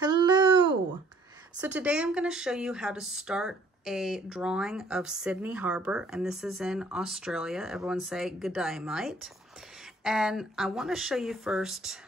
Hello! So today I'm going to show you how to start a drawing of Sydney Harbor, and this is in Australia. Everyone say good day, mate. And I want to show you first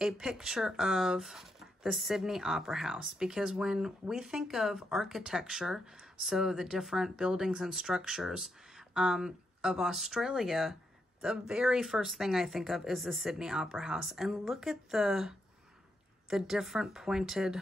a picture of the Sydney Opera House, because when we think of architecture, so the different buildings and structures um, of Australia, the very first thing I think of is the Sydney Opera House. And look at the the different pointed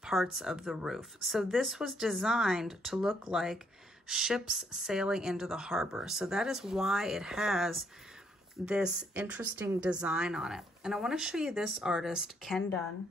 parts of the roof. So this was designed to look like ships sailing into the harbor. So that is why it has this interesting design on it. And I want to show you this artist, Ken Done.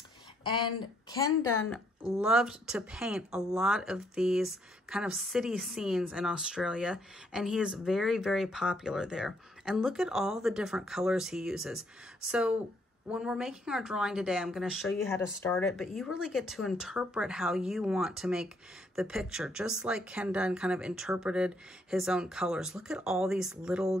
And Ken Done loved to paint a lot of these kind of city scenes in Australia, and he is very, very popular there. And look at all the different colors he uses. So when we're making our drawing today, I'm going to show you how to start it, but you really get to interpret how you want to make the picture, just like Ken Done kind of interpreted his own colors. Look at all these little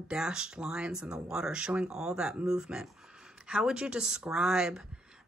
dashed lines in the water showing all that movement. How would you describe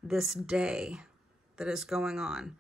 this day that is going on?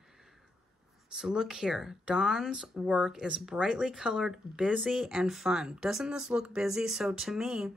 So look here, Done's work is brightly colored, busy, and fun. Doesn't this look busy? So to me,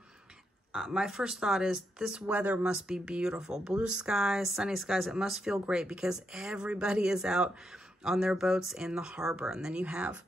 uh, my first thought is this weather must be beautiful. Blue skies, sunny skies, it must feel great because everybody is out on their boats in the harbor. And then you have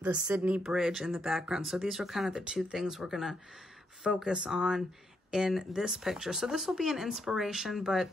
the Sydney Bridge in the background. So these are kind of the two things we're going to focus on in this picture. So this will be an inspiration, but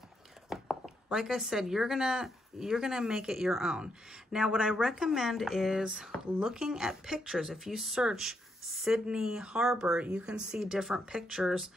like I said, you're going to you're going to make it your own. Now, what I recommend is looking at pictures. If you search Sydney Harbor, you can see different pictures.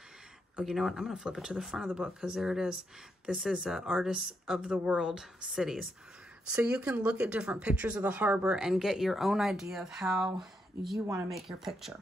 Oh, you know what? I'm going to flip it to the front of the book because there it is. This is uh, Artists of the World Cities. So you can look at different pictures of the harbor and get your own idea of how you want to make your picture.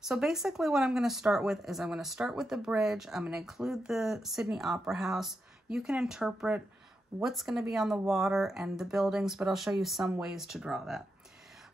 So basically what I'm going to start with is I'm going to start with the bridge. I'm going to include the Sydney Opera House. You can interpret what's going to be on the water and the buildings, but I'll show you some ways to draw that.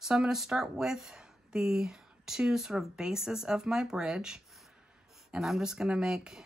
So I'm going to start with the two sort of bases of my bridge. And I'm just going to make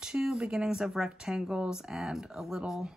two beginnings of rectangles and a little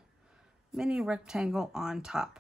mini rectangle on top.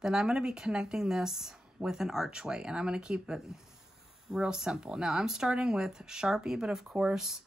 Then I'm going to be connecting this with an archway and I'm going to keep it real simple. Now I'm starting with Sharpie, but of course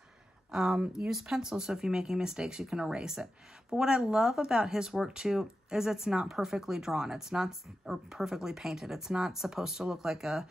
um, use pencil so if you make any mistakes you can erase it. But what I love about his work too is it's not perfectly drawn. It's not or perfectly painted. It's not supposed to look like a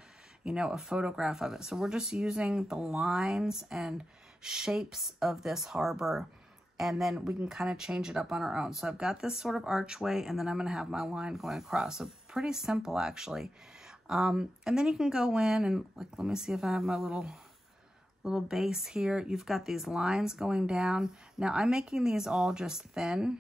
you know, a photograph of it. So we're just using the lines and shapes of this harbor and then we can kind of change it up on our own. So I've got this sort of archway and then I'm going to have my line going across. So pretty simple actually. Um, and then you can go in and like, let me see if I have my little little base here. You've got these lines going down. Now I'm making these all just thin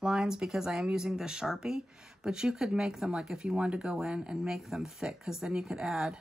lines because I am using the Sharpie, but you could make them like if you wanted to go in and make them thick because then you could add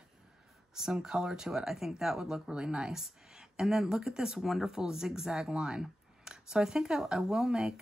some color to it. I think that would look really nice. And then look at this wonderful zigzag line. So I think I, I will make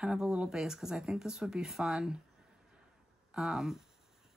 kind of a little base because I think this would be fun um,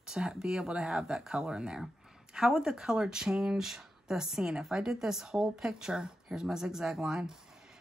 to be able to have that color in there. How would the color change the scene? If I did this whole picture, here's my zigzag line.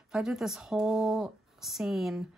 If I did this whole scene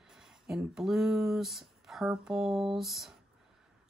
in blues, purples,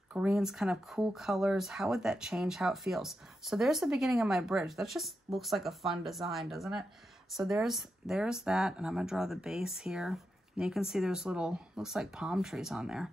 greens, kind of cool colors. How would that change how it feels? So there's the beginning of my bridge. That just looks like a fun design, doesn't it? So there's there's that, and I'm to draw the base here. And you can see there's little, looks like palm trees on there.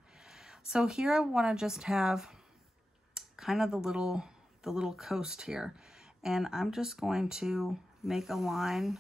So here I want to just have kind of the little, the little coast here. And I'm just going to make a line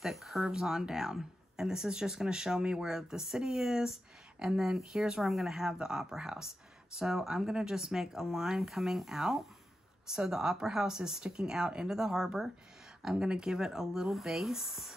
that curves on down. And this is just to show me where the city is. And then here's where I'm going to have the opera house. So I'm going to just make a line coming out. So the opera house is sticking out into the harbor. I'm going to give it a little base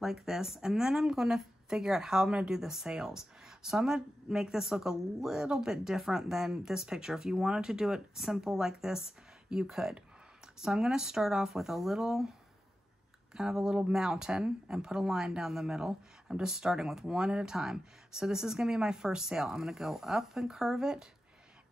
like this. And then I'm going to figure out how I'm going to do the sails. So I'm going to make this look a little bit different than this picture. If you wanted to do it simple like this, you could. So I'm going to start off with a little kind of a little mountain and put a line down the middle. I'm just starting with one at a time. So this is going to be my first sail. I'm going to go up and curve it,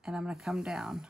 and I'm going to come down.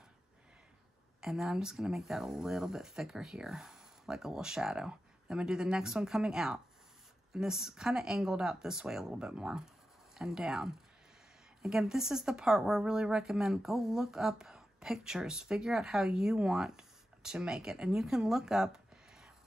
And then I'm just going to make that a little bit thicker here, like a little shadow. Then I'm to do the next one coming out. And this kind of angled out this way a little bit more and down. Again, this is the part where I really recommend go look up pictures. Figure out how you want to make it. And you can look up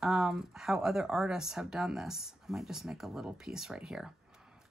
um, how other artists have done this. I might just make a little piece right here.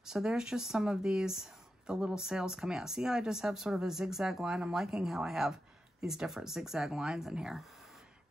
So there's just some of these, the little sails coming out. See how I just have sort of a zigzag line? I'm liking how I have these different zigzag lines in here.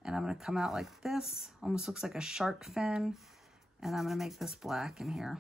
And I'm going to come out like this. Almost looks like a shark fin. And I'm going to make this black in here.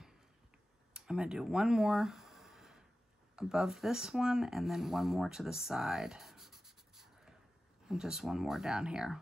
I'm going to do one more above this one and then one more to the side. And just one more down here.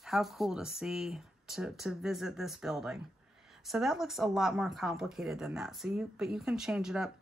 How cool to see, to, to visit this building. So that looks a lot more complicated than that. So you, but you can change it up.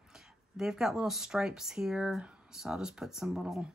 They've got little stripes here. So I'll just put some little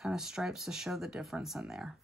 kind of stripes to show the difference in there.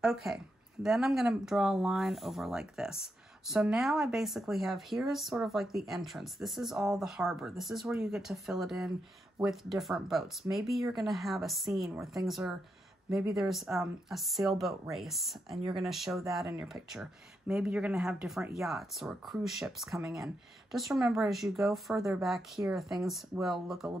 Okay, then I'm going to draw a line over like this. So now I basically have, here is sort of like the entrance. This is all the harbor. This is where you get to fill it in with different boats. Maybe you're going to have a scene where things are, maybe there's um, a sailboat race and you're going to show that in your picture. Maybe you're going to have different yachts or cruise ships coming in. Just remember as you go further back here, things will look a little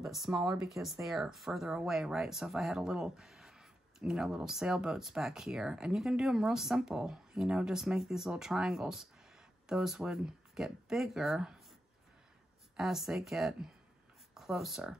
bit smaller because they are further away, right? So if I had a little, you know, little sailboats back here, and you can do them real simple, you know, just make these little triangles. Those would get bigger as they get closer.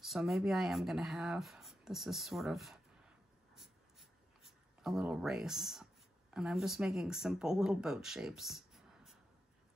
So maybe I am going to have, this is sort of a little race. And I'm just making simple little boat shapes.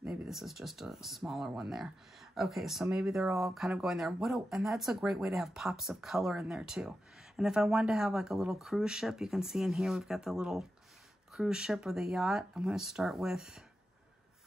Maybe this is just a smaller one there. Okay, so maybe they're all kind of going there. What? A, and that's a great way to have pops of color in there too. And if I wanted to have like a little cruise ship, you can see in here we've got the little cruise ship or the yacht. I'm going to start with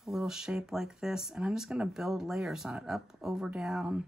a little shape like this. And I'm just going to build layers on it. Up, over, down,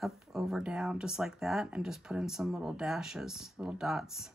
up, over, down, just like that. And just put in some little dashes, little dots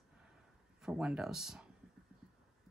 for windows.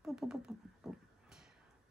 Boop, boop, boop,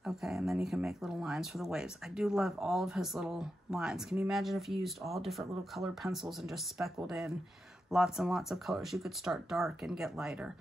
okay, and then you can make little lines for the waves. I do love all of his little lines. Can you imagine if you used all different little color pencils and just speckled in lots and lots of colors? You could start dark and get lighter.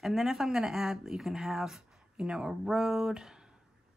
And then if I'm going to add, you can have, you know, a road,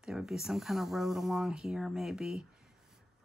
there would be some kind of road along here, maybe.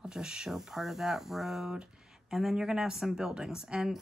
I'll just show part of that road. And then you're going to have some buildings. And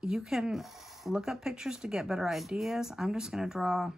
you can look up pictures to get better ideas. I'm just going to draw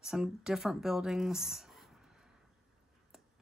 some different buildings.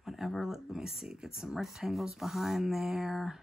Whatever, let, let me see, get some rectangles behind there.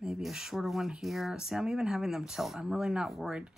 Maybe a shorter one here. See, I'm even having them tilt. I'm really not worried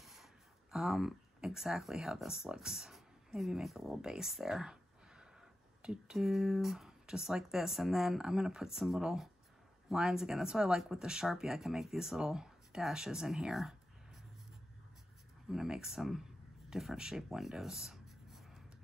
um, exactly how this looks. Maybe make a little base there do do just like this and then I'm gonna put some little lines again that's what I like with the Sharpie I can make these little dashes in here I'm gonna make some different shape windows.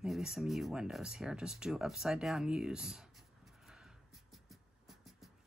Maybe some U windows here. Just do upside down U's.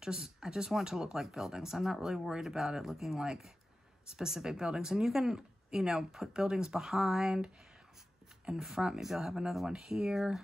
Just I just want to look like buildings. I'm not really worried about it looking like specific buildings. And you can you know put buildings behind in front. Maybe I'll have another one here.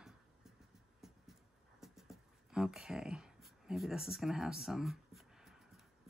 Okay, maybe this is gonna have some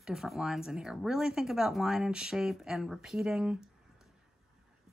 different lines in here. Really think about line and shape and repeating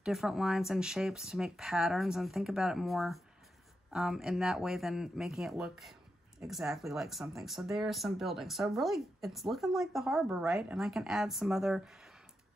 different lines and shapes to make patterns and think about it more um, in that way than making it look exactly like something. So there's some buildings. So really, it's looking like the harbor, right? And I can add some other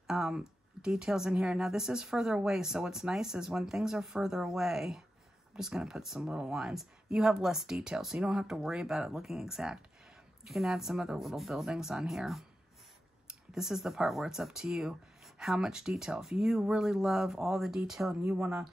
um, details in here. Now this is further away, so what's nice is when things are further away, I'm just gonna put some little lines you have less detail, so you don't have to worry about it looking exact. You can add some other little buildings on here. This is the part where it's up to you how much detail. If you really love all the detail and you want to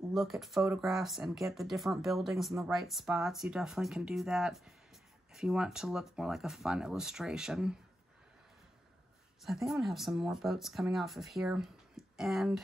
look at photographs and get the different buildings in the right spots, you definitely can do that if you want to look more like a fun illustration. So I think I'm going to have some more boats coming off of here. And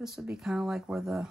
this would be kind of like where the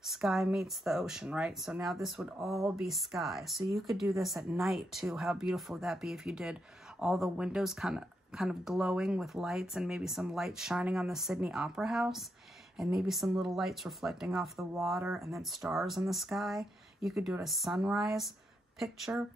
sky meets the ocean, right? So now this would all be sky. So you could do this at night too. How beautiful would that be if you did all the windows kind of kind of glowing with lights and maybe some lights shining on the Sydney Opera House and maybe some little lights reflecting off the water and then stars in the sky. You could do it a sunrise picture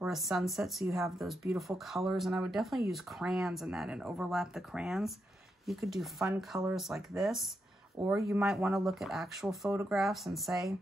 or a sunset so you have those beautiful colors. And I would definitely use crayons in that and overlap the crayons. You could do fun colors like this or you might want to look at actual photographs and say,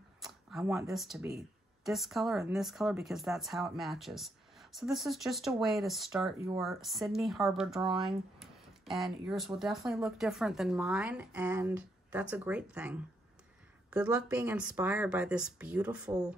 I want this to be this color and this color because that's how it matches. So this is just a way to start your Sydney Harbor drawing and yours will definitely look different than mine and that's a great thing. Good luck being inspired by this beautiful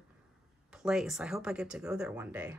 place. I hope I get to go there one day.